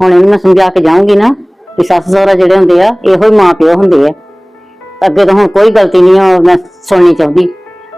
ਹੁਣ ਇਹਨੂੰ ਮੈਂ ਸਮਝਾ ਕੇ ਜਾਊਂਗੀ ਨਾ ਕਿ ਸੱਸ ਸਹੁਰਾ ਜਿਹੜੇ ਹੁੰਦੇ ਆ ਇਹੋ ਹੀ ਮਾਂ ਪਿਓ ਹੁੰਦੇ ਆ। ਅੱਗੇ ਤਾਂ ਹੁਣ ਕੋਈ ਗਲਤੀ ਨਹੀਂ ਆ ਮੈਂ ਸੁਣਨੀ ਚਾਹੁੰਦੀ।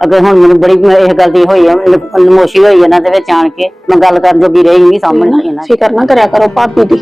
ਅੱਗੇ ਹੁਣ ਮੈਨੂੰ ਬੜੀ ਇਹ ਗਲਤੀ ਹੋਈ ਆ ਨਮੋਸ਼ੀ ਹੋਈ ਇਹਨਾਂ ਦੇ ਵਿੱਚ ਆਣ ਕੇ। ਮੈਂ ਗੱਲ ਕਰਨ ਜੋਗੀ ਰਹੀ ਨਹੀਂ ਸਾਹਮਣੇ ਇਹਨਾਂ। ਫਿਕਰ ਨਾ ਕਰਿਆ ਕਰੋ ਭਾਬੀ ਦੀ।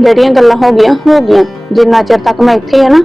ਜਿਹੜੀਆਂ ਗੱਲਾਂ ਹੋ ਗਈਆਂ ਹੋ ਗਈਆਂ। ਜਿੰਨਾ ਚਿਰ ਤੱਕ ਮੈਂ ਇੱਥੇ ਆ ਨਾ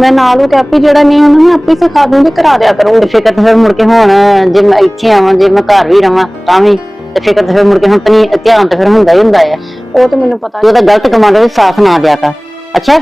ਮੈਂ ਨਾਲ ਉਹ ਕੈਪੀ ਜਿਹੜਾ ਨਹੀਂ ਉਹਨਾਂ ਨੂੰ ਆਪੇ ਸਿਖਾ ਦੂੰਗੀ ਕਰਾ ਦਿਆ ਕਰੂੰਗੀ। ਫਿਕਰ ਤਾਂ ਫਿਰ ਮੁੜ ਕੇ ਹੁਣ ਜੇ ਮੈਂ ਇੱਥੇ ਆਵਾਂ ਜੇ ਮੈਂ ਘਰ ਵੀ ਰਵਾਂ ਤਾਂ ਵੀ। ਤੇ ਫਿਕਰ ਤਾਂ ਫਿਰ ਮੁੜ ਕੇ ਹੁਣ ਤਨੀ ਧਿਆਨ ਤਾਂ ਫਿਰ ਹੁੰਦਾ ਹੀ ਹੁੰਦਾ ਆ। ਉਹ ਤਾਂ ਮੈਨੂੰ ਪਤਾ ਤੂੰ ਉਹਦਾ ਗਲਤ ਕਮਾਂਡ ਵਿੱਚ ਸਾਥ ਨਾ ਦਿਆ ਕਰ। ਅੱਛਾ?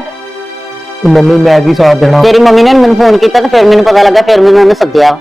ਮੰਮੀ ਮੈਂ ਕੀ ਸਾਥ ਦੇਣਾ? ਤੇਰੀ ਮੰਮੀ ਨੇ ਮੈਨੂੰ ਫੋਨ ਕੀਤਾ ਤੇ ਫਿਰ ਮੈਨੂੰ ਪਤਾ ਲੱਗਾ ਫਿਰ ਮੈਨੂੰ ਉਹਨੇ ਸੱਦਿਆ।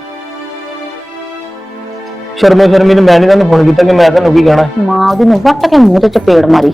ਸ਼ਰਮੋ ਸ਼ਰਮੀ ਨੂੰ ਮੈਂ ਨਹੀਂ ਤੁਹਾਨੂੰ ਫੋਨ ਕੀਤਾ ਕਿ ਮੈਂ ਤੁਹਾਨੂੰ ਕੀ ਕਹਿਣਾ? ਮਾਂ ਉਹਦੀ ਨੂੰ ਵੱਟ ਕੇ ਮੂੰਹ ਤੇ ਚਪੇੜ ਮਾਰੀ।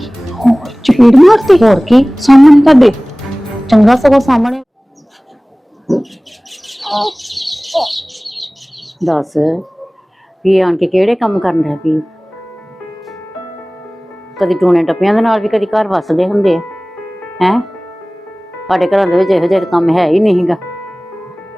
ਚਪੀੜ ਮਾਰਤੀ? ਹੋਰ ਕੀ? ਸਾਹਮਣੇ ਤੁਹਾਡੇ। ਚੰਗਾ ਸਗੋਂ ਸਾਹਮਣੇ। ਦੱਸ। ਵੀ ਆਣ ਕੇ ਕਿਹੜੇ ਕੰਮ ਕਰਨ ਰਿਹਾ ਵੀ ਕਦੀ ਟੂਣੇ ਟੱਪਿਆਂ ਦੇ ਨਾਲ ਵੀ ਕਦੀ ਘਰ ਵਸਦੇ ਹੁੰਦੇ ਆ, ਹੈ? ਸਾਡੇ ਘਰਾਂ ਦੇ ਵਿੱਚ ਇਹੋ ਜਿਹਾ ਕੰਮ ਹੈ ਹੀ ਨਹੀਂਗਾ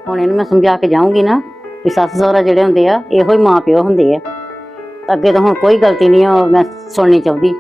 ਹੁਣ ਇਹਨੂੰ ਮੈਂ ਸਮਝਾ ਕੇ ਜਾਊਂਗੀ ਨਾ ਵੀ ਸੱਸ ਸਹੁਰਾ ਜਿਹੜੇ ਹੁੰਦੇ ਆ, ਇਹੋ ਹੀ ਮਾਂ ਪਿਓ ਹੁੰਦੇ ਆ। ਅੱਗੇ ਤਾਂ ਹੁਣ ਕੋਈ ਗਲਤੀ ਨਹੀਂ ਆ ਮੈਂ ਸੁਣਨੀ ਚਾਹੁੰਦੀ।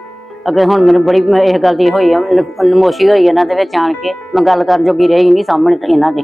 ਅੱਗੇ ਹੁਣ ਮੈਨੂੰ ਬੜੀ ਮ- ਇਹ ਗਲਤੀ ਹੋਈ ਆ ਨਮੋਸ਼ੀ ਹੋਈ ਇਹਨਾਂ ਦੇ ਵਿੱਚ ਆਣ ਕੇ। ਮੈਂ ਗੱਲ ਕਰਨ ਜੋਗੀ ਰਹੀ ਨਹੀਂ ਸਾਹਮਣੇ ਤਾਂ ਇਹਨਾਂ ਦੇ।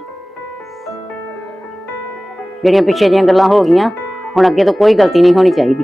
ਜਿਹੜੀਆਂ ਪਿੱਛੇ ਦੀਆਂ ਗੱਲਾਂ ਹੋ ਗਈਆਂ ਹੁਣ ਅੱਗੇ ਤੋਂ ਕੋਈ ਗਲਤੀ ਨਹੀਂ ਹੋਣੀ ਚਾਹੀਦੀ।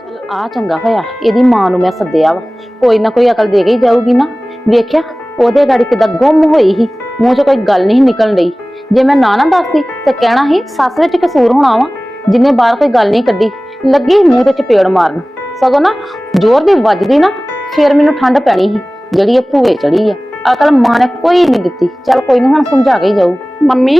ਚਲ ਆ ਚੰਗਾ ਹੋਇਆ ਇਹਦੀ ਮਾਂ ਨੂੰ ਮੈਂ ਸੱਦਿਆ ਵਾ। ਕੋਈ ਨਾ ਕੋਈ ਅਕਲ ਦੇ ਕੇ ਹੀ ਜਾਊਗੀ ਨਾ। ਵੇਖਿਆ ਉਹਦੇ ਗਾੜੀ ਕਿਦਾਂ ਗੁੰਮ ਹੋਈ ਸੀ। ਮੂੰਹ 'ਚ ਕੋਈ ਗੱਲ ਨਹੀਂ ਨਿਕਲਣ ਰਹੀ ਜੇ ਮੈਂ ਨਾ ਨਾ ਦੱਸਦੀ ਤੇ ਕਹਿਣਾ ਸੀ ਸੱਸ ਵਿੱਚ ਕਸੂਰ ਹੋਣਾ ਵਾ ਜਿੰਨੇ ਬਾਹਰ ਕੋਈ ਗੱਲ ਨਹੀਂ ਕੱਢੀ ਲੱਗੀ ਮੂੰਹ ਤੇ ਚਪੇੜ ਮਾਰਨ। ਸਗੋਂ ਨਾ ਜ਼ੋਰ ਦੀ ਵੱਜਦੀ ਨਾ ਫਿਰ ਮੈਨੂੰ ਠੰਡ ਪੈਣੀ ਸੀ ਜਿਹੜੀ ਇਹ ਭੂਏ ਚੜੀ ਆ। ਅਕਲ ਮਾਂ ਨੇ ਕੋਈ ਨਹੀਂ ਦਿੱਤੀ। ਚਲ ਕੋਈ ਨਹੀਂ ਹੁਣ ਸਮਝਾ ਕੇ ਹੀ ਜਾਊ। ਮੰਮੀ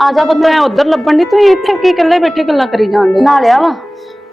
ਆ ਜਾ ਪੁੱਤ। ਮੈਂ ਉਧਰ ਲੱਭਣ ਦੀ ਤੁਸੀਂ ਇੱਥੇ ਕੀ ਇਕੱਲੇ ਬੈਠੇ ਗੱਲਾਂ ਕਰੀ ਜਾਂਦੇ ਨਾ ਲਿਆ ਵਾ।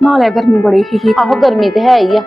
ਨਾਲੇ ਗਰਮੀ ਬੜੀ ਹੀ ਹੀ ਆਹੋ ਗਰਮੀ ਤੇ ਹੈ ਹੀ ਆ।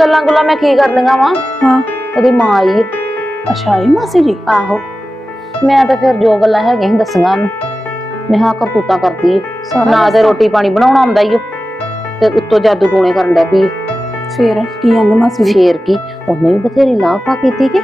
ਗੱਲਾਂ ਗੁੱਲਾਂ ਮੈਂ ਕੀ ਕਰ ਲਈਆਂ ਵਾ? ਹਾਂ। ਉਹਦੀ ਮਾਂ ਆਈ ਆ। ਅੱਛਾ ਇਹ ਮਾਸੀ ਜੀ? ਆਹੋ। ਮੈਂ ਤਾਂ ਫਿਰ ਜੋ ਗੱਲਾਂ ਹੈਗੀਆਂ ਸੀ ਦੱਸੀਆਂ ਉਹਨੂੰ ਮੈਂ ਹਾਂ ਕਰਤੂਤਾਂ ਕਰਦੀ ਏ ਸਾਰਾ ਨਾ ਤੇ ਰੋਟੀ ਪਾਣੀ ਬਣਾਉਣਾ ਆਉਂਦਾ ਈ ਓ। ਤੇ ਉੱਤੋਂ ਜਾਦੂ ਟੂਣੇ ਕਰਨ ਡੈ ਪਈ ਫੇਰ ਕੀ ਕਹਿੰਦੇ ਮਾਸੀ ਜੀ? ਫੇਰ ਕੀ? ਉਹਨੇ ਵੀ ਬਥੇਰੀ ਲਾਫਾ ਕੀਤੀ ਕਿ?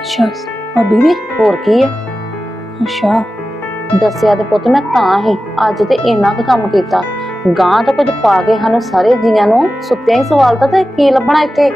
ਅੱਛਾ ਭਾਬੀ ਵੀ ਹੋਰ ਕੀ ਆ? ਅੱਛਾ। ਦੱਸਿਆ ਤੇ ਪੁੱਤ ਮੈਂ ਤਾਂ ਹੀ ਅੱਜ ਤੇ ਇੰਨਾ ਕੁ ਕੰਮ ਕੀਤਾ। ਗਾਂ ਤਾਂ ਕੁਝ ਪਾ ਕੇ ਸਾਨੂੰ ਸਾਰੇ ਜੀਆਂ ਨੂੰ ਸੁੱਤਿਆਂ ਹੀ ਸਵਾਲਤਾ ਤੇ ਕੀ ਲੱਭਣਾ ਇੱਥੇ?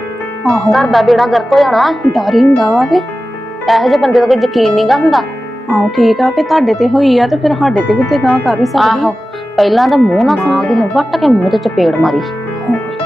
ਆਹੋ। ਘਰ ਦਾ ਬੇੜਾ ਗਰਕ ਹੋ ਜਾਣਾ। ਡਰ ਹੀ ਹੁੰਦਾ ਵਾ ਕਿ। ਇਹੋ ਜਿਹੇ ਬੰਦੇ ਦਾ ਕੋਈ ਯਕੀਨ ਨਹੀਂਗਾ ਹੁੰਦਾ। ਆਹੋ ਠੀਕ ਆ ਕਿ ਤੁਹਾਡੇ ਤੇ ਹੋਈ ਆ ਤੇ ਫਿਰ ਸਾਡੇ ਤੇ ਵੀ ਤੇ ਗਾਂ ਕਰ ਹੀ ਸਕਦੀ। ਆਹੋ ਪਹਿਲਾਂ ਤਾਂ ਮੂੰਹ ਨਾ ਉਹਦੀ ਨੂੰ ਵੱਟ ਕੇ ਮੂੰਹ ਤੇ ਚਪੇੜ ਮਾਰੀ।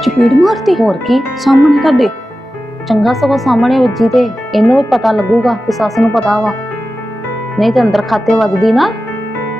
ਚਪੀੜ ਮਾਰਤੀ? ਹੋਰ ਕੀ? ਸਾਹਮਣੇ ਤੁਹਾਡੇ। ਚੰਗਾ ਸਗੋਂ ਸਾਹਮਣੇ ਵੱਜੀ ਤੇ ਇਹਨੂੰ ਵੀ ਪਤਾ ਲੱਗੂਗਾ ਕਿ ਸੱਸ ਨੂੰ ਪਤਾ ਵਾ। ਨਹੀਂ ਤੇ ਅੰਦਰ ਖਾਤੇ ਵੱਜਦੀ ਨਾ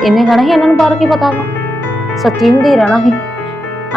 ਇਹਨੇ ਕਹਣਾ ਸੀ ਇਹਨਾਂ ਨੂੰ ਬਾਹਰ ਕੀ ਪਤਾ ਵਾ? ਸੱਚੀ ਹੁੰਦੀ ਰਹਿਣਾ ਸੀ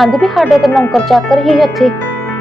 ਆਂਦੀ ਵੀ ਸਾਡੇ ਤੇ ਨੌਕਰ ਚਾਕਰ ਹੀ ਇੱਥੇ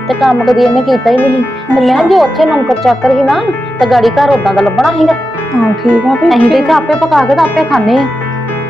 ਤੇ ਕੰਮ ਕਦੀ ਇਹਨੇ ਕੀਤਾ ਹੀ ਨਹੀਂ। ਤੇ ਮੈਂ ਕਿਹਾ ਜੇ ਉੱਥੇ ਨੌਕਰ ਚਾਕਰ ਹੀ ਨਾ ਤੇ ਗਾੜੀ ਘਰ ਉਦਾਂ ਦਾ ਲੱਭਣਾ ਸੀਗਾ। ਹਾਂ ਠੀਕ ਆ ਵੀ ਅਸੀਂ ਤੇ ਇੱਥੇ ਆਪੇ ਪਕਾ ਕੇ ਤਾਂ ਆਪੇ ਖਾਣੇ ਆ।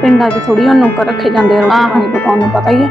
ਪਿੰਡਾਂ 'ਚ ਥੋੜੀ ਉਹ ਨੌਕਰ ਰੱਖੇ ਜਾਂਦੇ ਆ ਰੋਟੀ। ਪਾਣੀ ਪਕਾਉਣ ਨੂੰ ਪਤਾ ਹੀ ਆ।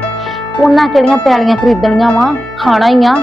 ਉਹਨਾਂ ਕਿਹੜੀਆਂ ਪੈਲੀਆਂ ਖਰੀਦਣੀਆਂ ਵਾ? ਖਾਣਾ ਹੀ ਆ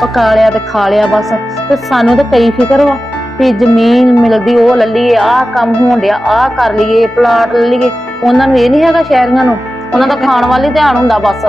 ਪਕਾ ਲਿਆ ਤੇ ਖਾ ਲਿਆ ਬਸ। ਤੇ ਸਾਨੂੰ ਤਾਂ ਕਈ ਫਿਕਰ ਵਾ। ਵੀ ਜ਼ਮੀਨ ਮਿਲਦੀ ਉਹ ਲੈ ਲਈਏ ਆਹ ਕੰਮ ਹੋਣ ਡਿਆ ਆਹ ਕਰ ਲਈਏ ਪਲਾਟ ਲੈ ਲਈਏ। ਉਹਨਾਂ ਨੂੰ ਇਹ ਨਹੀਂ ਹੈਗਾ ਸ਼ਹਿਰੀਆਂ ਨੂੰ ਉਹਨਾਂ ਦਾ ਖਾਣ ਵੱਲ ਧਿਆਨ ਹੁੰਦਾ ਬਸ।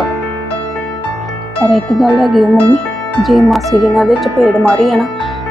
ਪਰ ਇੱਕ ਗੱਲ ਹੈਗੀ ਆ ਮੰਮੀ ਜੇ ਮਾਸੀ ਜੀ ਨਾਲ ਦੇ ਚਪੇੜ ਮਾਰੀ ਹੈ ਨਾ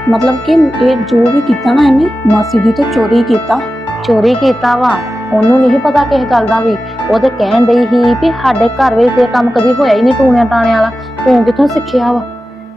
ਮਤਲਬ ਕਿ ਇਹ ਜੋ ਵੀ ਕੀਤਾ ਨਾ ਇਹਨੇ ਮਾਸੀ ਜੀ ਤੋਂ ਚੋਰੀ ਕੀਤਾ। ਚੋਰੀ ਕੀਤਾ ਵਾ ਉਹਨੂੰ ਨਹੀਂ ਪਤਾ ਕਿਸ ਗੱਲ ਦਾ ਵੀ। ਉਹ ਤੇ ਕਹਿਣ ਡਈ ਸੀ ਵੀ ਸਾਡੇ ਘਰ ਵਿੱਚ ਇਹ ਕੰਮ ਕਦੀ ਹੋਇਆ ਹੀ ਨਹੀਂ ਟੂਣਿਆਂ ਟਾਣਿਆਂ ਵਾਲਾ ਤੂੰ ਕਿੱਥੋਂ ਸਿੱਖਿਆ ਵਾ?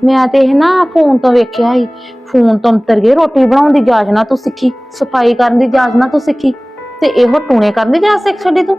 ਮੈਂ ਤੇ ਇਹ ਨਾ ਫੋਨ ਤੋਂ ਵੇਖਿਆ ਸੀ। ਫੋਨ ਤੋਂ ਅੰਤਰ ਗਏ ਰੋਟੀ ਬਣਾਉਣ ਦੀ ਜਾਚ ਨਾ ਤੂੰ ਸਿੱਖੀ ਸਫ਼ਾਈ ਕਰਨ ਦੀ ਜਾਚ ਨਾ ਤੂੰ ਸਿੱਖੀ ਤੇ ਇਹੋ ਟੂਣੇ ਕਰਨ ਦੀ ਜਾਚ ਸਿੱਖ ਛੱਡੀ ਤੂੰ?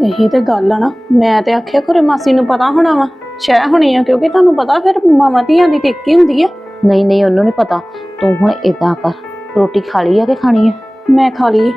ਇਹੀ ਤੇ ਗੱਲ ਆ ਨਾ ਮੈਂ ਤੇ ਆਖਿਆ ਖੁਰੇ ਮਾਸੀ ਨੂੰ ਪਤਾ ਹੋਣਾ ਵਾ ਸ਼ਹਿ ਹੋਣੀ ਆ ਕਿਉਂਕਿ ਤੁਹਾਨੂੰ ਪਤਾ ਫਿਰ ਮਾਵਾਂ ਧੀਆਂ ਦੀ ਟੇਕੀ ਹੁੰਦੀ ਆ। ਨਹੀਂ ਨਹੀਂ ਉਹਨੂੰ ਨਹੀਂ ਪਤਾ ਤੂੰ ਹੁਣ ਇਦਾਂ ਕਰ ਰੋਟੀ ਖਾ ਲਈ ਆ ਕਿ ਖਾਣੀ ਆ? ਮੈਂ ਖਾ ਲਈ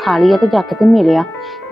ਖਾ ਲਈ ਆ ਤੇ ਜਾ ਕੇ ਤੇ ਮਿਲਿਆ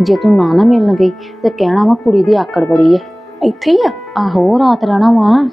ਜੇ ਤੂੰ ਨਾ ਨਾ ਮਿਲਣ ਗਈ ਤੇ ਕਹਿਣਾ ਵਾ ਕੁੜੀ ਦੀ ਆਕੜ ਬੜੀ ਆ। ਇੱਥੇ ਹੀ ਆ? ਆਹੋ ਰਾਤ ਰਹਿਣਾ ਵਾ।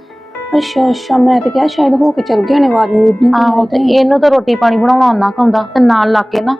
ਅੱਛਾ ਅੱਛਾ ਮੈਂ ਤੇ ਕਿਹਾ ਸ਼ਾਇਦ ਹੋ ਕੇ ਚਲ ਗਏ ਨੇ ਆਵਾਜ਼ ਨੂੰ ਨਹੀਂ ਆਹੋ ਤੇ ਇਹਨੂੰ ਤਾਂ ਰੋਟੀ ਪਾਣੀ ਬਣਾਉਣਾ ਆਉਂਦਾ ਕਾਉਂਦਾ ਤੇ ਨਾਲ ਲਾ ਕੇ ਨਾ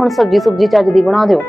ਹੁਣ ਸਬਜੀ ਸੁਬਜੀ ਚੱਜ ਦੀ ਬਣਾ ਦਿਓ।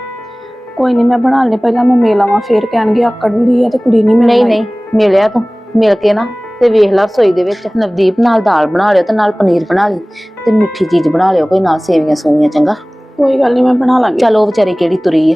ਕੋਈ ਨਹੀਂ ਮੈਂ ਬਣਾ ਲੈ ਪਹਿਲਾਂ ਮੈਂ ਮੇਲ ਆਵਾਂ ਫੇਰ ਕਹਿਣਗੇ ਆਕੜ ਬੜੀ ਆ ਤੇ ਕੁੜੀ ਨਹੀਂ ਮਿਲਣੀ ਨਹੀਂ ਨਹੀਂ ਮਿਲਿਆ ਤੂੰ ਮਿਲ ਕੇ ਨਾ ਤੇ ਵੇਖ ਲੈ ਰਸੋਈ ਦੇ ਵਿੱਚ ਨਵਦੀਪ ਨਾਲ ਦਾਲ ਬਣਾ ਲਿਓ ਤੇ ਨਾਲ ਪਨੀਰ ਬਣਾ ਲਈ ਤੇ ਮਿੱਠੀ ਚੀਜ਼ ਬਣਾ ਲਿਓ ਕੋਈ ਨਾਲ ਸੇਵੀਆਂ ਸੂਵੀਆਂ ਚੰਗਾ। ਕੋਈ ਗੱਲ ਨਹੀਂ ਮੈਂ ਬਣਾ ਲਾਂਗੀ। ਚਲ ਉਹ ਵਿਚਾਰੀ ਕਿਹੜੀ ਤੁਰੀ ਆ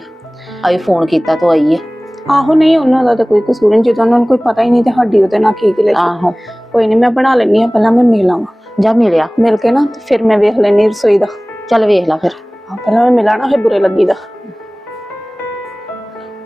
ਆਈ ਫੋਨ ਕੀਤਾ ਤਾਂ ਆਈ ਆ। ਆਹੋ ਨਹੀਂ ਉਹਨਾਂ ਦਾ ਤਾਂ ਕੋਈ ਕਸੂਰ ਨਹੀਂ ਜਦੋਂ ਉਹਨਾਂ ਨੂੰ ਕੋਈ ਪਤਾ ਹੀ ਨਹੀਂ ਤੇ ਹੱਡੀ ਉਹਦੇ ਨਾਲ ਕੀ ਗਿਲੇ ਆਹੋ। ਕੋਈ ਨਹੀਂ ਮੈਂ ਬਣਾ ਲੈਣੀ ਆ ਪਹਿਲਾਂ ਮੈਂ ਮੇਲ ਆਵਾਂ। ਜਾ ਮਿਲਿਆ ਮਿਲ ਕੇ ਨਾ ਤੇ ਫਿਰ ਮੈਂ ਵੇਖ ਲੈਣੀ ਰਸੋਈ ਦਾ। ਚੱਲ ਵੇਖ ਲੈ ਫਿਰ। ਹਾਂ ਪਹਿਲਾਂ ਮੈਂ ਮਿਲਾਣਾ ਫਿਰ ਬੁਰੇ ਲੱਗੀਦਾ।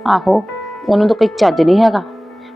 ਆਹੋ ਉਹਨੂੰ ਤਾਂ ਕੋਈ ਚੱਜ ਨਹੀਂ ਹੈਗਾ।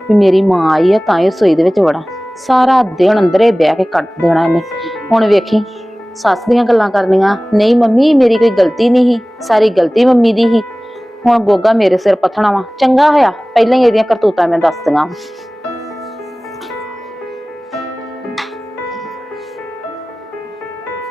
ਵੀ ਮੇਰੀ ਮਾਂ ਆਈ ਆ ਤਾਂ ਇਹ ਰਸੋਈ ਦੇ ਵਿੱਚ ਵੜਾ। ਸਾਰਾ ਦਿਨ ਅੰਦਰੇ ਬਹਿ ਕੇ ਕੱਟ ਦੇਣਾ ਇਹਨੇ। ਹੁਣ ਵੇਖੀ ਸੱਸ ਦੀਆਂ ਗੱਲਾਂ ਕਰਨੀਆਂ। ਨਹੀਂ ਮੰਮੀ ਮੇਰੀ ਕੋਈ ਗਲਤੀ ਨਹੀਂ ਸੀ। ਸਾਰੀ ਗਲਤੀ ਮੰਮੀ ਦੀ ਸੀ। ਹੁਣ ਗੋਗਾ ਮੇਰੇ ਸਿਰ ਪਥਣਾ ਵਾ। ਚੰਗਾ ਹੋਇਆ। ਪਹਿਲਾਂ ਹੀ ਇਹਦੀਆਂ ਕਰਤੂਤਾਂ ਮੈਂ ਦੱਸਦੀਆਂ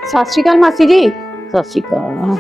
ਸਤਿ ਸ਼੍ਰੀ ਅਕਾਲ ਮਾਸੀ ਜੀ। ਸਤਿ ਸ਼੍ਰੀ ਅਕਾਲ।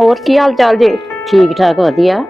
ਹੋਰ ਕੀ ਹਾਲ ਚਾਲ ਜੇ? ਠੀਕ ਠਾਕ ਵਧੀਆ।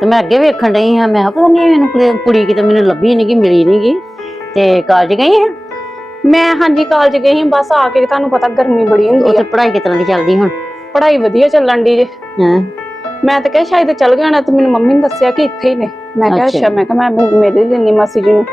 ਤੇ ਮੈਂ ਅੱਗੇ ਵੇਖਣ ਡਈ ਹਾਂ ਮੈਂ ਕਿਹਾ ਪਤਾ ਨਹੀਂ ਮੈਨੂੰ ਕੁੜੀ- ਕੁੜੀ ਕਿਤੇ ਮੈਨੂੰ ਲੱਭੀ ਨਹੀਂ ਗੀ ਮਿਲੀ ਨਹੀਂ ਗੀ। ਤੇ ਕਾਲਜ ਗਈ ਹੈ? ਮੈਂ ਹਾਂਜੀ ਕਾਲਜ ਗਈ ਸੀ ਬਸ ਆ ਕੇ ਤੁਹਾਨੂੰ ਪਤਾ ਗਰਮੀ ਬੜੀ ਹੁੰਦੀ ਉੱਥੇ ਆ। ਪੜ੍ਹਾਈ ਕਿਸ ਤਰ੍ਹਾਂ ਦੀ ਚੱਲਦੀ ਹੁਣ? ਪੜ੍ਹਾਈ ਵਧੀਆ ਚੱਲਣ ਦੀ ਜੇ। ਹਾਂ? ਮੈਂ ਤਾਂ ਕਿਹਾ ਸ਼ਾਇਦ ਚੱਲ ਗਿਆ ਨਾ ਤੇ ਮੈਨੂੰ ਮੰਮੀ ਨੇ ਦੱਸਿਆ ਕਿ ਇੱਥੇ ਹੀ ਨੇ। ਮੈਂ ਕਿਹਾ ਅੱਛਾ। ਮੈਂ ਕਿਹਾ ਮੈਂ ਮੇਰੇ ਲੈਣੀ ਮਾਸੀ ਜੀ ਨੂੰ।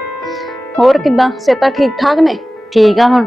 ਹੋਰ ਕਿਦਾਂ? ਸਿਹਤਾਂ ਠੀਕ ਠਾਕ ਨੇ? ਠੀਕ ਆ ਹੁਣ।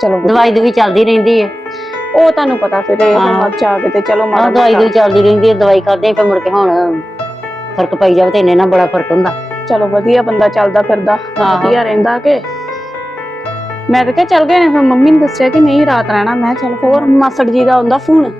ਚਲੋ। ਦਵਾਈ ਦੀ ਚੱਲਦੀ ਰਹਿੰਦੀ ਹੈ ਉਹ ਤੁਹਾਨੂੰ ਪਤਾ ਫਿਰ ਇਹ ਹਾਂ। ਹੁਣ ਚਾ ਕੇ ਤੇ ਚਲੋ ਆ ਮਾੜਾ ਦਵਾਈ ਦੀ ਮੋਟਾ। ਚੱਲਦੀ ਰਹਿੰਦੀ ਹੈ ਦਵਾਈ ਖਾਦੇ ਫਿਰ ਮੁੜ ਕੇ ਹੁਣ ਫ਼ਰਕ ਪਈ ਜਾਵੇ ਤੇ ਇੰਨੇ ਨਾਲ ਬੜਾ ਫ਼ਰਕ ਹੁੰਦਾ। ਚਲੋ ਵਧੀਆ ਬੰਦਾ ਚੱਲਦਾ ਫਿਰਦਾ। ਵਧੀਆ ਰਹਿੰਦਾ ਕਿ। ਮੈਂ ਤਾਂ ਕਿਹਾ ਚੱਲ ਗਏ ਨੇ ਫਿਰ ਮੰਮੀ ਨੇ ਦੱਸਿਆ ਕਿ ਨਹੀਂ ਰਾਤ ਰਹਿਣਾ। ਮੈਂ ਕਿਹਾ ਚੱਲ ਹੋਰ ਮਾਸੜ ਜੀ ਦਾ ਆਉਂਦਾ ਫੋਨ।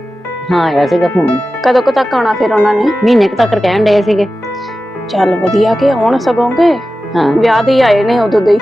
ਹਾਂ ਆਇਆ ਸੀਗਾ ਫੋਨ। ਕਦੋਂ ਕੁ ਤੱਕ ਆਉਣਾ ਫਿਰ ਉਹਨਾਂ ਨੇ? ਮਹੀਨੇ ਕੁ ਤੱਕ ਕਹਿਣ ਡਏ ਸੀਗੇ। ਚੱਲ ਵਧੀਆ ਕਿ ਆਉਣ ਸਗੋਂਗੇ? ਹਾਂ। ਵਿਆਹ ਦੇ ਹੀ ਆਏ ਨੇ ਉਦੋਂ ਦੇ ਹੀ।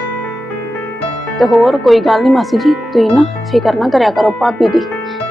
ਤੇ ਹੋਰ ਕੋਈ ਗੱਲ ਨਹੀਂ ਮਾਸੀ ਜੀ ਤੁਸੀਂ ਨਾ ਫਿਕਰ ਨਾ ਕਰਿਆ ਕਰੋ ਭਾਬੀ ਦੀ।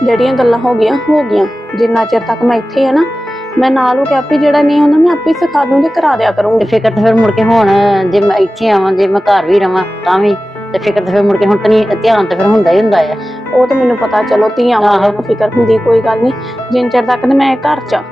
ਜਿਹੜੀਆਂ ਗੱਲਾਂ ਹੋ ਗਈਆਂ ਹੋ ਗਈਆਂ। ਜਿੰਨਾ ਚਿਰ ਤੱਕ ਮੈਂ ਇੱਥੇ ਆ ਨਾ ਮੈਂ ਨਾਲ ਉਹ ਕਿ ਆਪੇ ਜਿਹੜਾ ਨਹੀਂ ਹੁੰਦਾ ਮੈਂ ਆਪੇ ਸਿਖਾ ਦੂੰਗੀ ਕਰਾ ਦਿਆ ਤੇ ਕਰੂੰਗੀ ਫਿਕਰ ਤਾਂ ਫਿਰ ਮੁੜ ਕੇ ਹੁਣ ਜੇ ਮੈਂ ਇੱਥੇ ਆਵਾਂ ਜੇ ਮੈਂ ਘਰ ਵੀ ਰਵਾਂ ਤਾਂ ਵੀ। ਤੇ ਫਿਕਰ ਤਾਂ ਫਿਰ ਮੁੜ ਕੇ ਹੁਣ ਤਨੀ ਧਿਆਨ ਤਾਂ ਫਿਰ ਹੁੰਦਾ ਹੀ ਹੁੰਦਾ ਆ। ਉਹ ਤਾਂ ਮੈਨੂੰ ਪਤਾ ਚਲੋ ਧੀਆਂ ਵਾਲਿਆਂ ਨੂੰ ਫਿਕਰ ਹੁੰਦੀ ਕੋਈ ਗੱਲ ਨਹੀਂ। ਜਿੰਨ ਚਿਰ ਤੱਕ ਤੇ ਮੈਂ ਘਰ ਚ ਆ,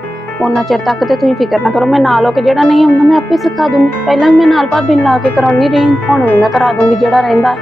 ਉਹਨਾਂ ਚਿਰ ਤੱਕ ਤੇ ਤੁਸੀਂ ਫਿਕਰ ਨਾ ਕਰੋ। ਮੈਂ ਨਾਲ ਹੋ ਕੇ ਜਿਹੜਾ ਨਹੀਂ ਹੁੰਦਾ ਮੈਂ ਆਪੇ ਸਿਖਾ ਦੂੰਗੀ। ਪਹਿਲਾਂ ਵੀ ਮੈਂ ਨਾਲ ਭਾਬੀ ਨੂੰ ਲਾ ਕੇ ਕਰਾਉਣੀ ਰਹੀ ਹੁਣ ਵੀ ਮੈਂ ਕਰਾ ਦੂੰਗੀ ਜਿਹੜਾ ਰਹਿੰਦਾ।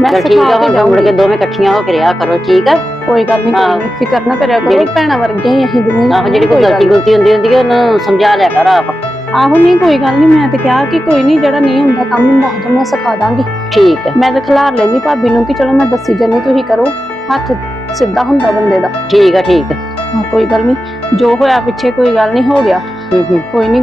ਮੈਂ ਚਲ ਠੀਕ ਸਿਖਾ ਆ ਕੇ ਹੁਣ ਮੁੜ ਜਾਊਂਗੀ। ਕੇ ਦੋਵੇਂ ਇਕੱਠੀਆਂ ਹੋ ਕੇ ਰਿਹਾ ਕਰੋ ਠੀਕ ਆ? ਕੋਈ ਗੱਲ ਨਹੀਂ ਹਾਂ। ਕੋਈ ਨਹੀਂ ਫਿਕਰ ਨਾ ਕਰਿਆ ਕਰੋ। ਜਿਹੜੀ- ਭੈਣਾਂ ਵਰਗੀਆਂ ਹੀ ਅਸੀਂ ਦੋਵੇਂ ਆਹੋ ਜਿਹੜੀ ਕੋਈ ਕੋਈ ਗੱਲ ਗਲਤੀ ਗੁਲਤੀ ਹੁੰਦੀ ਹੁੰਦੀ ਹੈ ਉਹਨੂੰ ਸਮਝਾ ਲਿਆ ਕਰ ਆਪ। ਆਹੋ ਨਹੀਂ ਕੋਈ ਗੱਲ ਨਹੀਂ ਮੈਂ ਤੇ ਕਿਹਾ ਕਿ ਕੋਈ ਨਹੀਂ ਜਿਹੜਾ ਨਹੀਂ ਹੁੰਦਾ ਕੰਮ ਹੁੰਦਾ ਉਹ ਮੈਂ ਸਿਖਾ ਦਾਂਗੀ। ਠੀਕ ਆ ਮੈਂ ਤਾਂ ਖਿਲਾਰ ਲੈਣੀ ਭਾਬੀ ਨੂੰ ਕਿ ਚਲੋ ਮੈਂ ਦੱਸੀ ਜਾਨੀ ਤੁਸੀਂ ਕਰੋ। ਹੱਥ ਸਿੱਧਾ ਹੁੰਦਾ ਬੰਦੇ ਦਾ। ਠੀਕ ਆ ਠੀਕ ਆ ਹਾਂ ਕੋਈ ਗੱਲ ਨਹੀਂ ਜੋ ਹੋਇਆ ਪਿੱਛੇ ਕੋਈ ਗੱਲ ਨਹੀਂ ਹੋ ਗਿਆ। ਹੂੰ ਹੂੰ। ਕੋਈ ਨਹੀਂ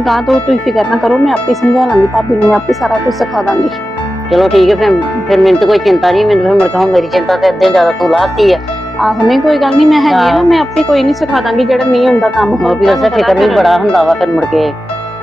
ਗਾਂ ਤੋਂ ਤੁਸੀਂ ਫਿਕਰ ਨਾ ਕਰੋ ਮੈਂ ਆਪੇ ਸਮਝਾ ਲਾਂਗੀ ਭਾਬੀ ਨੂੰ ਮੈਂ ਆਪੇ ਸਾਰਾ ਕੁਝ ਸਿਖਾ ਦਾਂਗੀ। ਚਲੋ ਠੀਕ ਹੈ ਫਿਰ ਫਿਰ ਮੈਨੂੰ ਤਾਂ ਕੋਈ ਚਿੰਤਾ ਨਹੀਂ ਮੈਨੂੰ ਫਿਰ ਮੁੜ ਕੇ ਹੁਣ ਮੇਰੀ ਚਿੰਤਾ ਤੇ ਅੱਧੇ ਜ਼ਿਆਦਾ ਤੂੰ ਲਾਤੀ ਆ। ਆਹੋ ਨਹੀਂ ਕੋਈ ਗੱਲ ਨਹੀਂ ਮੈਂ ਹੈਗੀ ਆ ਹਾਂ। ਮੈਂ ਆਪੇ ਕੋਈ ਨਹੀਂ ਸਿਖਾ ਦਾਂਗੀ ਜਿਹੜਾ ਨਹੀਂ ਹੁੰਦਾ ਕੰਮ ਉਹ ਵੀ ਪਤਾ ਫਿਕਰ ਵੀ ਬੜਾ ਹੁੰਦਾ ਵਾ ਫਿਰ ਮੁੜ ਕੇ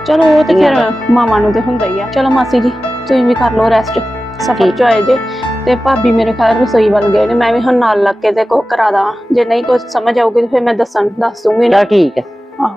ਚਲੋ ਉਹ ਤੇ ਫਿਰ ਮਾਵਾਂ ਨੂੰ ਤੇ ਹੁੰਦਾ ਹੀ ਆ। ਚਲੋ ਮਾਸੀ ਜੀ ਤੁਸੀਂ ਵੀ ਕਰ ਲਓ ਰੈਸਟ ਸਫਰ। ਚ ਆਏ ਜੇ। ਤੇ ਭਾਬੀ ਮੇਰੇ ਖਿਆਲ ਰਸੋਈ ਵੱਲ ਗਏ ਨੇ ਮੈਂ ਵੀ ਹੁਣ ਨਾਲ ਲੱਗ ਕੇ ਤੇ ਕੋ ਕਰਾ ਦਾਂ। ਜੇ ਨਹੀਂ ਕੁਝ ਸਮਝ ਆਊਗੀ ਤੇ ਫਿਰ ਮੈਂ ਦੱਸਣ ਦੱਸ ਦੂੰਗੀ ਨਾ। ਚਲ ਠੀਕ ਹੈ ਆਹੋ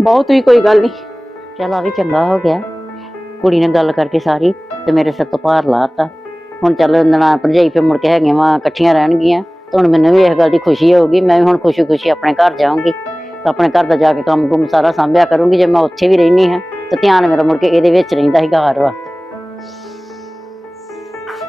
ਬਹੁਤ ਵੀ ਕੋਈ ਗੱਲ ਨਹੀਂ। ਚਲ ਆ ਵੀ ਚੰਗਾ ਹੋ ਗਿਆ। ਕੁੜੀ ਨੇ ਗੱਲ ਕਰਕੇ ਸਾਰੀ ਤੇ ਮੇਰੇ ਸਿਰ ਤੋਂ ਭਾਰ ਲਾਤਾ। ਹੁਣ ਚੱਲ ਨਣਾ ਭਰਜਾਈ ਫਿਰ ਮੁੜ ਕੇ ਹੈਗੀਆਂ ਵਾ ਇਕੱਠੀਆਂ ਰਹਿਣਗੀਆਂ। ਤੇ ਹੁਣ ਮੈਨੂੰ ਵੀ ਇਸ ਗੱਲ ਦੀ ਖੁਸ਼ੀ ਹੋਊਗੀ ਮੈਂ ਵੀ ਹੁਣ ਖੁਸ਼ੀ ਖੁਸ਼ੀ ਆਪਣੇ ਘਰ ਜਾਊਂਗੀ। ਤੇ ਆਪਣੇ ਘਰ ਦਾ ਜਾ ਕੇ ਕੰਮ ਕੁਮ ਸਾਰਾ ਸੰਭਿਆ ਕਰੂੰਗੀ ਜੇ ਮੈਂ ਉੱਥੇ ਵੀ ਰਹਿਣੀ ਹਾਂ ਤੇ ਧਿਆਨ ਮੇਰਾ ਮੁੜ ਕੇ ਇਹਦੇ ਵਿੱਚ ਰਹਿੰਦਾ ਸੀਗਾ ਹਰ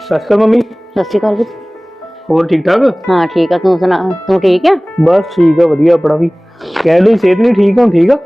ਸ਼੍ਰੀ ਅਕਾਲ ਮੰਮੀ। ਸਤਿ ਸ਼੍ਰੀ ਅਕਾਲ ਜੀ। ਹੋਰ ਠੀਕ ਠਾਕ? ਹਾਂ ਠੀਕ ਆ ਤੂੰ ਸੁਣਾ ਤੂੰ ਠੀਕ ਆ? ਬਸ ਠੀਕ ਆ ਵਧੀਆ ਆਪਣਾ ਵੀ। ਕਹਿ ਲਈ ਸਿਹਤ ਨਹੀਂ ਠੀਕ ਹੁਣ ਠੀਕ ਆ?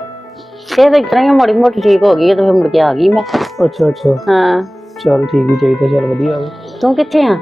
ਇਹ ਤਾਂ ਇਤਨਾ ਹੀ ਮਾੜੀ ਮੋਟੀ ਠੀਕ ਹੋ ਗਈ ਹੈ ਤੇ ਫਿਰ ਮੁੜ ਕੇ ਆ ਗਈ ਮੈਂ। ਅੱਛਾ ਅੱਛਾ। ਹਾਂ। ਚਲ ਠੀਕ ਹੀ ਚਾਹੀਦਾ ਚਲ ਵਧੀਆ ਵਾ। ਤੂੰ ਕਿੱਥੇ ਆ?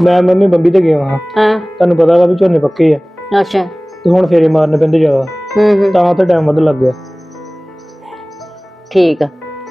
ਮੈਂ ਮੰਮੀ ਬੰਬੀ ਤੇ ਗਿਆ ਹਾਂ ਹਾਂ। ਤੁਹਾਨੂੰ ਪਤਾ ਵਾ ਵੀ ਝੋਨੇ ਪੱਕੇ ਆ। ਅੱਛਾ। ਤੇ ਹੁਣ ਫੇਰੇ ਮਾਰਨੇ ਪੈਂਦੇ ਜ਼ਿਆਦਾ। ਹੂੰ ਹੂੰ। ਤਾਂ ਉੱਥੇ ਟਾਈਮ ਵੱਧ ਲੱਗ ਗਿਆ। ਠੀਕ ਆ।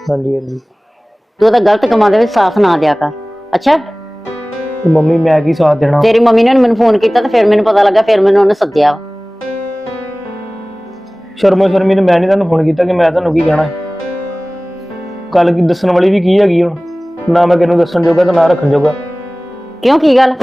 ਹਾਂਜੀ ਹਾਂਜੀ। ਤੂੰ ਤਾਂ ਗਲਤ ਕੰਮਾਂ ਦੇ ਵਿੱਚ ਸਾਥ ਨਾ ਦਿਆ ਕਰ। ਅੱਛਾ? ਤੇ ਮੰਮੀ ਮੈਂ ਕੀ ਸਾਥ ਦੇਣਾ? ਤੇਰੀ ਮੰਮੀ ਨੇ ਮੈਨੂੰ ਫੋਨ ਕੀਤਾ ਤੇ ਫਿਰ ਮੈਨੂੰ ਪਤਾ ਲੱਗਾ ਫਿਰ ਮੈਨੂੰ ਉਹਨੇ ਸੱਦਿਆ ਸ਼ਰਮੋ ਸ਼ਰਮੀ ਨੇ ਮੈਂ ਨਹੀਂ ਤੁਹਾਨੂੰ ਫੋਨ ਕੀਤਾ ਕਿ ਮੈਂ ਤੁਹਾਨੂੰ ਕੀ ਕਹਿਣਾ। ਹੈ ਗੱਲ ਕੀ ਦੱਸਣ ਵਾਲੀ ਵੀ ਕੀ ਹੈਗੀ ਹੁਣ? ਨਾ ਮੈਂ ਕਿਹਨੂੰ ਦੱਸਣ ਜੋਗਾ ਤੇ ਨਾ ਰੱਖਣ ਜੋਗਾ। ਕਿਉਂ ਕੀ ਗੱਲ?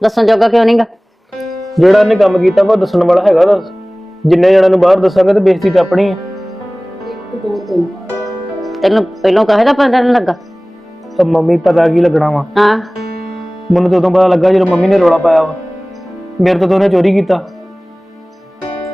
ਦੱਸਣ ਜੋਗਾ ਕਿਉਂ ਨਹੀਂਗਾ ਜਿਹੜਾ ਉਹਨੇ ਕੰਮ ਕੀਤਾ ਵਾ ਉਹ ਦੱਸਣ ਵਾਲਾ ਹੈਗਾ ਦੱਸ ਜਿੰਨੇ ਜਣਾਂ ਨੂੰ ਬਾਹਰ ਦੱਸਾਂਗੇ ਤੇ ਬੇਇੱਜ਼ਤੀ ਤੇ ਆਪਣੀ ਹੈ ਤੈਨੂੰ ਪਹਿਲਾਂ ਕਹੇ ਦਾ ਪਤਾ ਨਹੀਂ ਲੱਗਾ? ਤਾਂ ਮੰਮੀ ਪਤਾ ਕੀ ਲੱਗਣਾ ਵਾ? ਹਾਂ। ਮੈਨੂੰ ਤਾਂ ਉਦੋਂ ਪਤਾ ਲੱਗਾ ਜਦੋਂ ਮੰਮੀ ਨੇ ਰੋਲਾ ਪਾਇਆ ਵਾ। ਮੇਰੇ ਤੋਂ ਤਾਂ ਉਹਨੇ ਚੋਰੀ ਕੀਤਾ।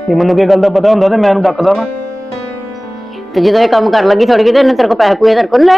ਜੇ ਮੈਨੂੰ ਕੀ ਗੱਲ ਦਾ ਪਤਾ ਹੁੰਦਾ ਤੇ ਮੈਂ ਉਹਨੂੰ ਡੱਕਦਾ ਨਾ ਤੇ ਜਦੋਂ ਇਹ ਕੰਮ ਕਰਨ ਲੱਗੀ ਥੋੜੀ ਕਿਤੇ ਇਹਨੇ ਤੇਰੇ ਕੋਲ ਪੈਸੇ ਪੂਏ ਤੇਰੇ ਕੋਲ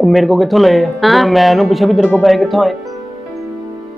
ਉਹ ਮੇਰੇ ਕੋ ਕਿੱਥੋਂ ਲਏ ਆ। ਜਦੋਂ ਮੈਂ ਉਹਨੂੰ ਪੁੱਛਿਆ ਵੀ ਤੇਰੇ ਕੋ ਪੈਸੇ ਕਿੱਥੋਂ ਆਏ?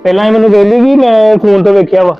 ਪਹਿਲਾਂ ਇਹ ਮੈਨੂੰ ਕਹਿੰਦੀ ਵੀ ਮੈਂ ਫੋਨ ਤੋਂ ਵੇਖਿਆ ਵਾ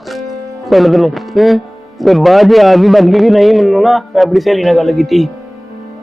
ਪਿੰਡ ਨੂੰ। ਹੂੰ। ਤੇ ਬਾਅਦ ਜੇ ਆ ਗਈ ਬਾਕੀ ਵੀ ਨਹੀਂ ਮੈਨੂੰ ਨਾ ਮੈਂ ਆਪਣੀ ਸਹੇਲੀ ਨਾਲ ਗੱਲ ਕੀਤੀ ਸੀ।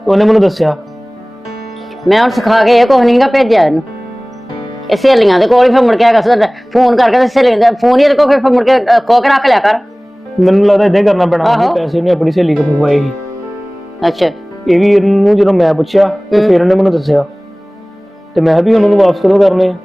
ਉਹਨੇ ਮੈਨੂੰ ਦੱਸਿਆ। ਮੈਂ ਹੁਣ ਸਿਖਾ ਕੇ ਇਹ ਕੁਝ ਨਹੀਂਗਾ ਭੇਜਿਆ ਇਹਨੂੰ। ਇਹ ਸਹੇਲੀਆਂ ਦੇ ਕੋਲ ਹੀ ਫਿਰ ਮੁੜ ਕੇ ਹੈਗਾ ਫੋਨ ਕਰਕੇ ਤੇ ਸਹੇਲੀਆਂ ਦਾ ਫੋਨ ਹੀ ਇਹਦੇ ਕੋਲ ਫਿਰ ਮੁੜ ਕੇ ਅਹ, ਕੇ ਰੱਖ ਲਿਆ ਕਰ। ਮੈਨੂੰ ਲੱਗਦਾ ਇਦਾਂ ਕਰਨਾ ਪੈਣਾ ਆਹੋ। ਵੀ ਪੈਸੇ ਉਹਨੇ ਆਪਣੀ ਸਹੇਲੀ ਕੋਲ ਮੰਗਵਾਏ ਸੀ। ਅੱਛਾ। ਇਹ ਵੀ ਇਹਨੂੰ ਜਦੋਂ ਮੈਂ ਪੁੱਛਿਆ ਤੇ ਫਿਰ ਉਹਨੇ ਮੈਨੂੰ ਦੱਸਿਆ। ਤੇ ਮੈਂ ਕਿਹਾ ਵੀ ਉਹਨੂੰ ਵਾਪਸ ਕਦੋਂ ਕਰਨੇ ਆ?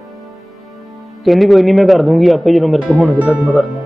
ਕਹਿੰਦੀ ਕੋਈ ਨਹੀਂ ਮੈਂ ਕਰ ਦੂੰਗੀ ਆਪੇ ਜਦੋਂ ਮੇਰੇ ਕੋਲ ਹੋਣਗੇ ਤਾਂ ਮੈਂ ਕਰਨਾ।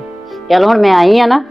ਚੱਲ ਹੁਣ ਮੈਂ ਆਈ ਆ ਨਾ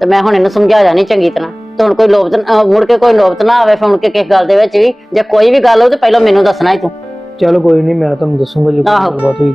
ਤੇ ਮੈਂ ਹੁਣ ਇਹਨੂੰ ਸਮਝਾ ਜਾਣੀ ਚੰਗੀ ਤਰ੍ਹਾਂ। ਤੇ ਹੁਣ ਕੋਈ ਲੋਭਤ ਅਹ ਮੁੜ ਕੇ ਕੋਈ ਲੋਭਤ ਨਾ ਆਵੇ ਮੁੜ ਕੇ ਕਿਸ ਗੱਲ ਦੇ ਵਿੱਚ ਵੀ ਜੇ ਕੋਈ ਵੀ ਗੱਲ ਹੋ ਤੇ ਪਹਿਲਾਂ ਮੈਨੂੰ ਦੱਸਣਾ ਹੀ ਤੂੰ। ਚਲ ਕੋਈ ਨਹੀਂ ਮੈਂ ਤੁਹਾਨੂੰ ਦੱਸੂਗਾ ਜੇ ਕੋਈ ਆਹੋ। ਗੱਲਬਾਤ ਹੋਈ।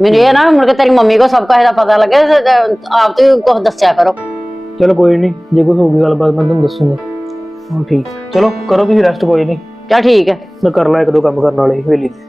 ਮੈਨੂੰ ਇਹ ਨਾ ਮੁੜ ਕੇ ਤੇਰੀ ਮੰਮੀ ਕੋ ਸਭ ਕੁਝ ਦਾ ਪਤਾ ਲੱਗੇ ਤੇ- ਤੇ ਆਪ ਤੇ ਕੁਝ ਦੱਸਿਆ ਕਰੋ। ਚਲੋ ਕੋਈ ਨਹੀਂ ਜੇ ਕੋਈ ਹੋਊਗੀ ਗੱਲਬਾਤ ਮੈਂ ਤੁਹਾਨੂੰ ਦੱਸੂਗਾ। ਹਾਂ ਠੀਕ। ਚਲੋ ਕਰੋ ਤੁਸੀਂ ਰੈਸਟ ਕੋਈ ਨਹੀਂ ਚਲ ਠੀਕ ਹੈ। ਮੈਂ ਕਰ ਲਾਂ ਇੱਕ ਦੋ ਕੰਮ ਕਰਨ ਵਾਲੇ ਹਵੇਲੀ ਤੇ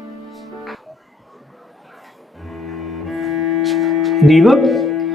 ਦੀਪ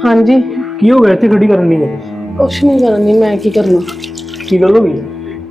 ਹਾਂਜੀ ਕੀ ਹੋ ਗਿਆ ਇੱਥੇ ਖੜੀ ਕਰਨ ਦੀ ਕੁਛ ਨਹੀਂ ਕਰਨੀ ਮੈਂ ਕੀ ਕਰਨਾ ਕੀ ਗੱਲ ਹੋ ਗਈ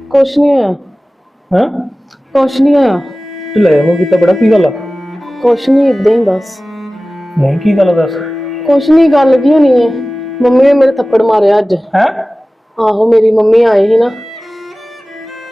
ਕੁਛ ਨਹੀਂ ਹੋਇਆ ਹਾਂ ਕੁਛ ਨਹੀਂ ਹੋਇਆ ਤੇ ਲੈ ਉਹ ਕੀਤਾ ਬੜਾ ਕੀ ਗੱਲ ਆ ਕੁਛ ਨਹੀਂ ਇਦਾਂ ਹੀ ਬਸ ਨਹੀਂ ਕੀ ਗੱਲ ਆ ਦੱਸ ਕੁਛ ਨਹੀਂ ਗੱਲ ਕੀ ਹੋਣੀ ਹੈ ਮੰਮੀ ਨੇ ਮੇਰੇ ਥੱਪੜ ਮਾਰਿਆ ਅੱਜ ਹੈ ਆਹੋ ਮੇਰੀ ਮੰਮੀ ਆਏ ਸੀ ਨਾ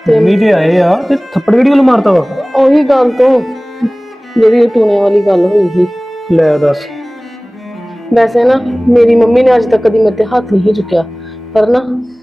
ਮੰਮੀ ਤੇ ਆਏ ਆ ਤੇ ਥੱਪੜ ਕਿਹੜੀ ਗੱਲ ਮਾਰਤਾ ਵਾ ਉਹੀ ਗੱਲ ਤੋਂ ਜਿਹੜੀ ਉਹ ਟੂਣੇ ਵਾਲੀ ਗੱਲ ਹੋਈ ਸੀ ਲੈ ਦੱਸ ਵੈਸੇ ਨਾ ਮੇਰੀ ਮੰਮੀ ਨੇ ਅੱਜ ਤੱਕ ਕਦੀ ਮੇਰੇ ਤੇ ਹੱਥ ਨਹੀਂ ਚੁੱਕਿਆ। ਪਰ ਨਾ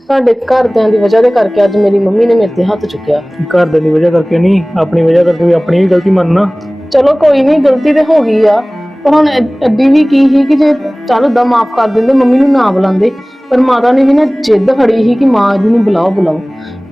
ਤੁਹਾਡੇ ਘਰਦਿਆਂ ਦੀ ਵਜ੍ਹਾ ਦੇ ਕਰਕੇ ਅੱਜ ਮੇਰੀ ਮੰਮੀ ਨੇ ਮੇਰੇ ਤੇ ਹੱਥ ਚੁੱਕਿਆ। ਘਰ ਦੇ ਦੀ ਵਜ੍ਹਾ ਕਰਕੇ ਨਹੀਂ ਆਪਣੀ ਵਜ੍ਹਾ ਕਰਕੇ ਵੀ ਆਪਣੀ ਵੀ ਗਲਤੀ ਮੰਨਣਾ। ਚਲੋ ਕੋਈ ਨਹੀਂ ਗਲਤੀ ਤੇ ਹੋ ਗਈ ਆ। ਪਰ ਹੁਣ ਐ- ਐਡੀ ਵੀ ਕੀ ਸੀ ਕਿ ਜੇ ਚੱਲ ਦਾ ਮਾਫ ਕਰ ਦਿੰਦੇ ਮੰਮੀ ਨੂੰ ਨਾ ਬੁਲਾਉਂਦੇ। ਪਰ ਮਾਤਾ ਨੇ ਵੀ ਨਾ ਜਿੱਦ ਫੜੀ ਸੀ ਕਿ ਮਾਂ ਜੀ ਨੂੰ ਬੁਲਾਓ ਬੁਲਾਓ।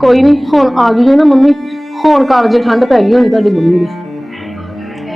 ਕੋਈ ਨਹੀਂ ਹੁਣ ਆ ਗਈ ਹੈ ਨਾ ਮੰਮੀ। ਹੁਣ ਕਾਲਜੇ ਠੰਡ ਪੈ ਗਈ ਹੋਣੀ ਤੁਹਾਡੀ ਮੰਮੀ ਦੀ।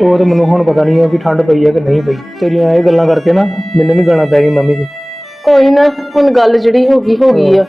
ਉਹ ਤੇ ਮੈਨੂੰ ਹੁਣ ਪਤਾ ਨਹੀਂ ਆ ਵੀ ਠੰਡ ਪਈ ਆ ਕਿ ਨਹੀਂ ਪਈ। ਤੇਰੀਆਂ ਇਹ ਗੱਲਾਂ ਕਰਕੇ ਨਾ ਮੈਨੂੰ ਵੀ ਗਾਣਾ ਪੈ ਗਈ ਮੰਮੀ ਨੂੰ ਕੋਈ ਨਾ ਹੁਣ ਗੱਲ ਜਿਹੜੀ ਹੋ ਗਈ ਹੋ ਗਈ ਆ।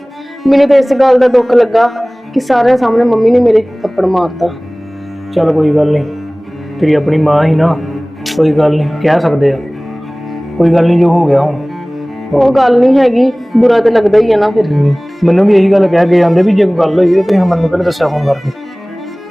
ਮੈਨੂੰ ਤਾਂ ਇਸ ਗੱਲ ਦਾ ਦੁੱਖ ਲੱਗਾ ਕਿ ਸਾਰਿਆਂ ਸਾਹਮਣੇ ਮੰਮੀ ਨੇ ਮੇਰੇ ਥੱਪੜ ਮਾਰਤਾ। ਚੱਲ ਕੋਈ ਗੱਲ ਨਹੀਂ ਤੇਰੀ ਆਪਣੀ ਮਾਂ ਹੀ ਨਾ ਕੋਈ ਗੱਲ ਨਹੀਂ ਕਹਿ ਸਕਦੇ ਆ। ਕੋਈ ਗੱਲ ਨਹੀਂ ਜੋ ਹੋ ਗਿਆ ਹੁਣ। ਉਹ ਗੱਲ ਨਹੀਂ ਹੈਗੀ ਬੁਰਾ ਤੇ ਲੱਗਦਾ ਹੀ ਆ ਨਾ ਫਿਰ। ਮੈਨੂੰ ਵੀ ਇਹੀ ਗੱਲ ਕਹਿ ਕੇ ਜਾਂਦੇ ਵੀ ਜੇ ਕੋਈ ਗੱਲ ਹੋਈ ਤੇ ਤੁਸੀਂ ਮੈਨੂੰ ਪਹਿਲਾਂ ਦੱਸਿਆ ਫੋਨ ਕਰਕੇ?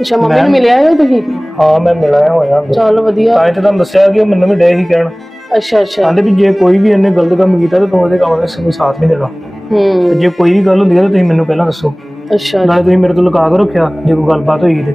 ਅੱਛਾ ਮੰਮੀ ਨੂੰ ਮਿਲਿਆ ਹੈ ਤੁਸੀਂ? ਹਾਂ ਮੈਂ ਮਿਲਿਆ ਹੋਇਆ ਅੰਦਰ। ਚੱਲ ਵਧੀਆ। ਤਾਂ ਹੀ ਤੇ ਤੁਹਾਨੂੰ ਦੱਸਿਆ ਕਿ ਉਹ ਮੈਨੂੰ ਵੀ ਡੇ ਹੀ ਕਹਿਣ। ਅੱਛਾ ਅੱਛਾ। ਕਹਿੰਦੇ ਵੀ ਜੇ ਕੋਈ ਵੀ ਇਹਨੇ ਗਲਤ ਕੰਮ ਕੀਤਾ ਤਾਂ ਤੂੰ ਉਹਦੇ ਕੰਮ ਵਿੱਚ ਕੋਈ ਸਾਥ ਨਹੀਂ ਦੇਣਾ। ਹੂੰ। ਤੇ ਜੇ ਕੋਈ ਵੀ ਗੱਲ ਹੁੰਦੀ ਹੈ ਤਾਂ ਤੁਸੀਂ ਮੈਨੂੰ ਪਹਿਲਾਂ ਦੱਸੋ। ਅੱਛਾ। ਨਾਲੇ ਤੁਸੀਂ ਮੇਰੇ ਤੋਂ ਲੁਕਾ ਕੇ ਰੱਖਿਆ ਜੇ ਕੋਈ ਗੱਲਬਾਤ ਹੋਈ ਤੇ।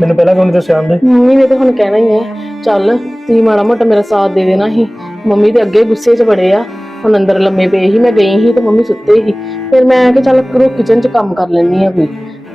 ਮੈਨੂੰ ਪਹਿਲਾਂ ਕਿਉਂ ਨਹੀਂ ਦੱਸਿਆ ਆਂਦੇ ਮੰਮੀ ਨੇ ਤਾਂ ਹੁਣ ਕਹਿਣਾ ਹੀ ਹੈ। ਚੱਲ ਤੁਸੀਂ ਮਾੜਾ ਮੋਟਾ ਮੇਰਾ ਸਾਥ ਦੇ ਦੇਣਾ ਸੀ। ਮੰਮੀ ਦੇ ਅੱਗੇ ਗੁੱਸੇ 'ਚ ਬੜੇ ਆ। ਹੁਣ ਅੰਦਰ ਲੰਮੇ ਪਏ ਸੀ ਮੈਂ ਗਈ ਸੀ ਤੇ ਮੰਮੀ ਸੁੱਤੇ ਸੀ। ਫਿਰ ਮੈਂ ਕਿ ਚੱਲ ਕਰੋ ਕਿਚਨ 'ਚ ਕੰਮ ਕਰ ਲੈਂਦੀ ਆ ਕੋਈ।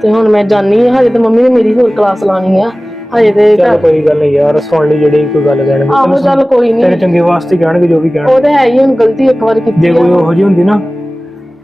ਤੇ ਹੁਣ ਮੈਂ ਜਾਣੀ ਆ ਹਜੇ ਤੇ ਮੰਮੀ ਨੇ ਮੇਰੀ ਹੋਰ ਕਲਾਸ ਲਾਣੀ ਆ। ਹਜੇ ਤੇ ਚਲ ਕੋਈ ਗੱਲ ਨਹੀਂ ਯਾਰ ਸੁਣ ਲਈ ਜਿਹੜੀ ਕੋਈ ਗੱਲ ਕਹਿਣਗੇ। ਆਹੋ ਚੱਲ ਕੋਈ ਨਹੀਂ ਤੇਰੇ ਚੰਗੇ ਵਾਸਤੇ ਕਹਿਣਗੇ ਜੋ ਵੀ ਕਹਿਣ ਉਹ ਤਾਂ ਹੈ ਹੀ ਹੁਣ ਗਲਤੀ ਇੱਕ ਵਾਰ ਕੀਤੀ ਜੇ ਆ। ਕੋਈ ਉਹੋ ਜਿਹੀ ਹੁੰਦੀ ਨਾ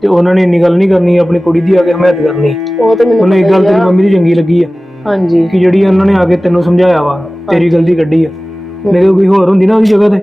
ਤੇ ਉਹਨਾਂ ਨੇ ਇੰਨੀ ਗੱਲ ਨਹੀਂ ਕਰਨੀ ਆਪਣੀ ਕੁੜੀ ਦੀ ਆ ਕੇ ਹਮਾਇਤ ਕਰਨੀ। ਉਹ ਤੇ ਮੈਨੂੰ ਉਹਨੇ ਇੱਕ ਪਤਾ ਗੱਲ ਹੀ ਤੇਰੀ ਆ ਮੰਮੀ ਦੀ ਚੰਗੀ ਲੱਗੀ ਆ। ਹਾਂਜੀ। ਕਿ ਜਿਹੜੀ ਉਹਨਾਂ ਨੇ ਆ ਕੇ ਤੈਨੂੰ ਸਮਝਾਇਆ ਵਾ ਤੇਰੀ ਗਲਤੀ ਕੱਢੀ ਆ। ਨਹੀਂ ਤੇ ਕੋਈ ਹੋਰ ਹੁੰਦੀ ਨਾ ਉਹਦੀ ਜਗ੍ਹਾ ਤੇ।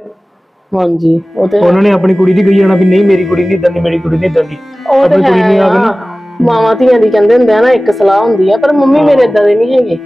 ਹਾਂਜੀ ਉਹ ਤੇ ਉਹਨਾਂ ਨੇ ਆਪਣੀ ਕੁੜੀ ਦੀ ਕਹੀ ਜਾਣਾ ਵੀ ਨਹੀਂ ਮੇਰੀ ਕੁੜੀ ਨਹੀਂ ਇਦਾਂ ਦੀ ਮੇਰੀ ਕੁੜੀ ਨਹੀਂ ਇਦਾਂ ਦੀ। ਉਹ ਤੇ ਆਪਣੀ ਕੁੜੀ ਹੈ ਨੇ ਆ ਕੇ। ਨਾ ਮਾਵਾਂ ਧੀਆਂ ਦੀ ਕਹਿੰਦੇ ਹੁੰਦੇ ਆ ਨਾ ਇੱਕ ਸਲਾਹ ਹੁੰਦੀ ਆ ਪਰ ਮੰਮੀ ਮੇਰੇ ਇਦਾਂ ਦੇ ਨਹੀਂ ਹੈਗੇ।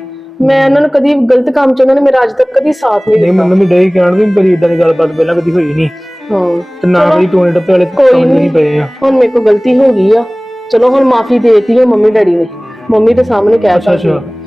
ਮੈਂ ਉਹਨਾਂ ਨੂੰ ਕਦੀ ਗਲਤ ਕੰਮ ਚ ਉਹਨਾਂ ਨੇ ਮੇਰਾ ਅੱਜ ਤੱਕ ਕਦੀ ਸਾਥ ਨਹੀਂ ਨਹੀਂ ਦਿੱਤਾ। ਮੈਨੂੰ ਵੀ ਡੇ ਕਹਿਣ ਵੀ ਕਦੀ ਇਦਾਂ ਦੀ ਗੱਲਬਾਤ ਪਹਿਲਾਂ ਕਦੀ ਹੋਈ ਨਹੀਂ। ਹਾਂ। ਤੇ ਨਾ ਕਦੀ ਟੋਨੇ ਟੱਪੇ ਵਾਲੇ ਕੰਮ ਨਹੀਂ। ਪਏ ਆ। ਹੁਣ ਮੇਰੇ ਕੋਲ ਗਲਤੀ ਹੋ ਗਈ ਆ। ਚਲੋ ਹੁਣ ਮਾਫੀ ਦੇਤੀ ਆ ਮੰਮੀ ਡੈਡੀ ਨੇ। ਮੰਮੀ ਦੇ ਸਾਹਮਣੇ ਕਹਿ ਅੱਛਾ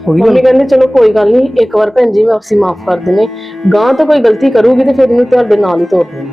ਹੋ ਮੰਮੀ ਕਹਿੰਦੇ ਚਲੋ ਕੋਈ ਗੱਲ ਨਹੀਂ ਇੱਕ ਵਾਰ ਭੈਣ ਜੀ ਵਾਪਸੀ ਮਾਫ ਕਰ ਦਿੰਨੇ ਗਾਂ ਤੋਂ ਕੋਈ ਗਲਤੀ ਕਰੂਗੀ ਤੇ ਫਿਰ ਇਹਨੂੰ ਤੁਹਾਡੇ ਨਾਲ ਹੀ ਤੋਰ ਦੇਣੀ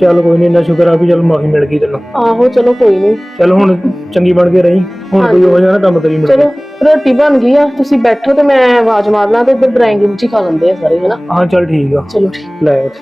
ਚੱਲ ਕੋਈ ਨਹੀਂ ਇੰਨਾ ਸ਼ੁਕਰ ਆ ਵੀ ਚੱਲ ਮਾਫੀ ਮਿਲ ਗਈ ਤੈਨੂੰ। ਆਹੋ ਚਲੋ ਕੋਈ ਨਹੀਂ। ਚੱਲ ਹੁਣ ਚੰਗੀ ਬਣ ਕੇ ਰਹੀ ਹੁਣ ਕੋਈ ਹੋ ਜਾਣਾ ਕੰਮ ਕਰੀ ਮਿਲ ਚਲੋ ਰੋਟੀ ਬਣ ਗਈ ਆ ਤੁਸੀਂ ਬੈਠੋ ਤੇ ਮੈਂ ਆਵਾਜ਼ ਮਾਰ ਲਾਂ ਤੇ ਇੱਧਰ ਡਰਾਇੰਗ ਰੂਮ ਚ ਹੀ ਖਾ ਲੈਂਦੇ ਆ ਸਾਰੇ ਹਨਾ? ਹਾਂ ਚੱਲ ਠੀਕ ਆ। ਚਲੋ ਠੀਕ। ਲੈ ਉੱਥੇ